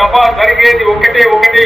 దఫా జరిగేది ఒకటే ఒకటి.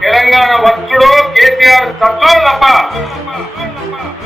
తెలంగాణ వచ్చుడో కేసీఆర్ చచ్చో తప్ప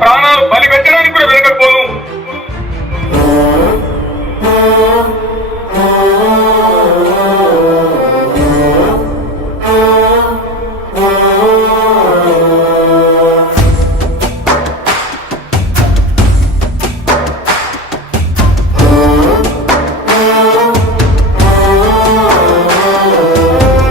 ప్రాణాలు బలి పెట్టడానికి కూడా వెనుకపో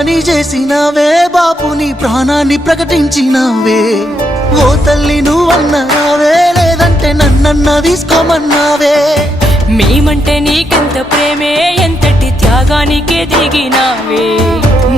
ఎంత చేసినావే బాపు నీ ప్రాణాన్ని ప్రకటించినావే. ఓ తల్లి నువ్వన్నావే లేదంటే నన్నన్న తీసుకోమన్నావే. మేమంటే నీకెంత ప్రేమే ఎంతటి త్యాగానికే దిగినావే.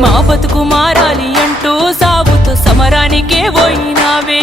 మా బతుకు మారాలి అంటూ సాగుతూ సమరానికే పోయినావే.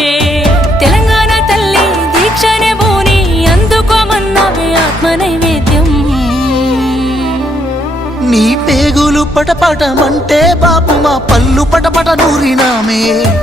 పళ్ళు పటపటమంటే బాపు మా పళ్ళు పటపట నూరినామే.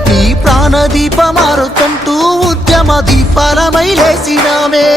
నీ ప్రాణ దీపమారుతంటూ ఉద్యమ దీపాలమై లేసినామే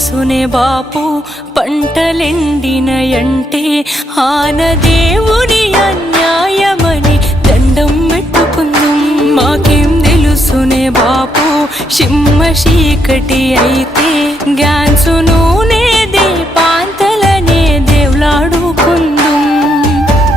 సునే బాపు పంటలెండిన బాపు ఆన ఆనదేవుని అన్యాయమని దండం పెట్టుకుందాం. మాకేం తెలుసునే బాపు సిమ్మ చీకటి అయితే గ్యాన్సు దీపాంతలనే దేవులాడుకుందాం.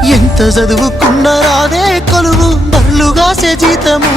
ఎంత చదువుకున్న రాదే కొలువు బర్లుగాసే జీతము.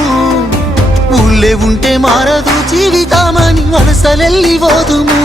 ఊళ్ళే ఉంటే మారదు జీవితామని వలసలెల్లి పోదుము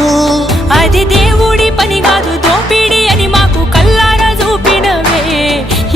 అది దేవుడి పని కాదు దోపిడి అని మాకు కల్లారా చూపినవే.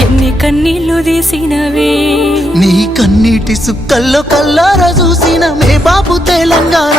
ఎన్ని కన్నీళ్ళు తీసినవే. నీ కన్నీటి సుక్కల్లో కల్లార చూసిన మే బాపు తెలంగాణ.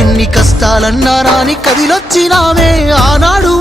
ఎన్ని కష్టాలన్నా రాని కదిలొచ్చినామే. ఆనాడు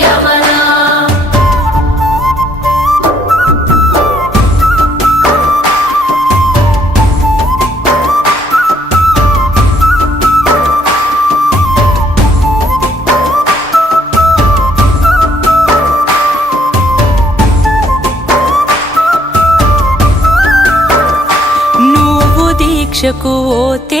దీక్షకు పోతే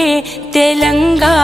తెలంగాణొకటైందే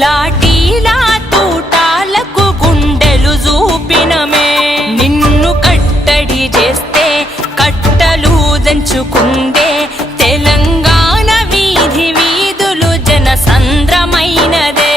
లాఠీలా తూటాలకు గుండెలు చూపినమే నిన్ను కట్టడి చేస్తే కట్టలు దంచుకుందే తెలంగాణ వీధి వీధులు జన సంద్రమైనదే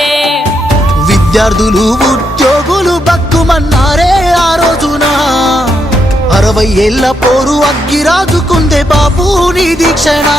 విద్యార్థులు ఉద్యోగులు బక్కుమన్నారే ఆ రోజున. అరవై ఏళ్ళ పోరు అగ్గిరాజుకుందే బాబు నీ దీక్షణ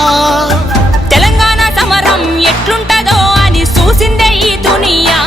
తెలంగాణ సమరం ఎట్లుంటదో అని చూసిందే ఈ దునియా.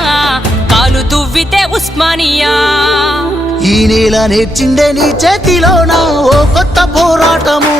కాలు దువ్వితే ఉస్మానియా. ఈ నేల నేర్చిందే నీ చేతిలోన ఓ కొత్త పోరాటము.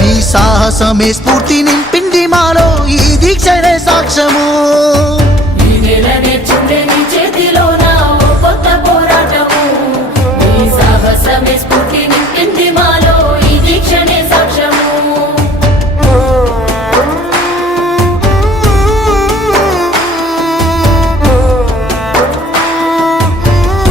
నీ సాహసమే స్ఫూర్తి నింపింది మాలో ఈ దీక్షనే సాక్ష్యము.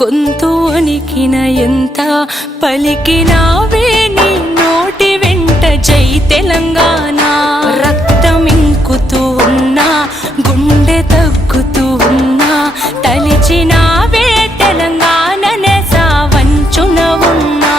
గొంతు వణికిన ఎంత పలికినావే నీ నోటి వెంట జై తెలంగాణ. రక్తం ఇంకుతూ ఉన్నా గుండె తగ్గుతూ ఉన్నా తలిచినావే తెలంగాణ సావంచున ఉన్నా.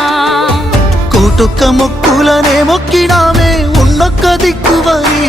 కోటొక్క మొక్కులనే మొక్కినామే ఉన్నొక్క దిక్కువని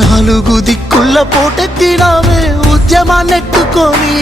నాలుగు దిక్కుల పోటెత్తినామే ఉద్యమాన్నెట్టుకొని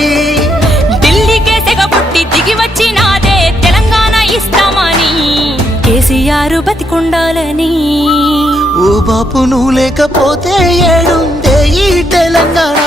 బాపు నువ్వు లేకపోతే ఏడుందే ఈ తెలంగాణ.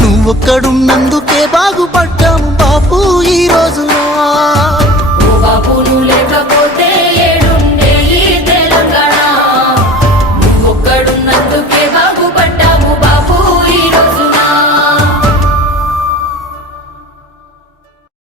నువ్వొక్కడున్నందుకే బాగు